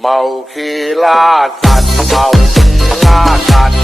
เมาคีล่าสัตว์เมาคีล่าสัตว์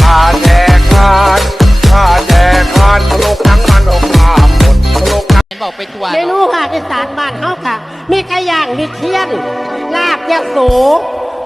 ข้าแจกทานข้าแจกทานตลกหนังมันออกมาหมดตลกหนังบอกไปตัวเมนูภาคอีสานบ้านเฮาค่ะ มีไก่ย่างมีเทียน ลาบยะโส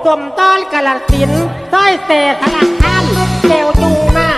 สมต้อนกะละสินธุ์ต้อยเศษสลักข้ามเจวจูมา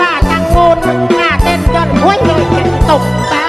ป้าตังงูนป้าเต้นย่อนห้วยเลยเก็บตกตา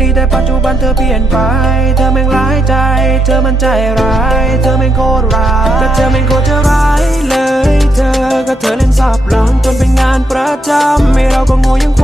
ดีแต่ปัจจุบันเธอเปลี่ยนไป เธอแม่งร้ายใจ เธอมันใจร้าย เธอไม่ควรจะร้ายเลย เธอก็เธอเล่นสับหลังจนเป็นงานประจำไม่เราก็โง่ยัง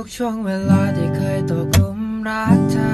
ทุกช่วงเวลาที่เคยตกกลุมรักเธอ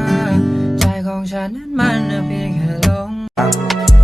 ใจของฉันนั้นมันเพียงแค่ลง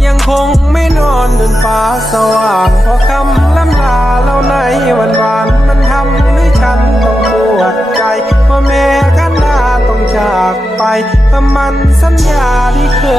ยังคงไม่นอนจนฟ้าสว่างเพราะคำล้ำลาเล่าในวันวานมันทำให้ฉันต้องปวดใจว่าแม่ข้น้าต้องจากไปเพราะมันสัญญาที่เคย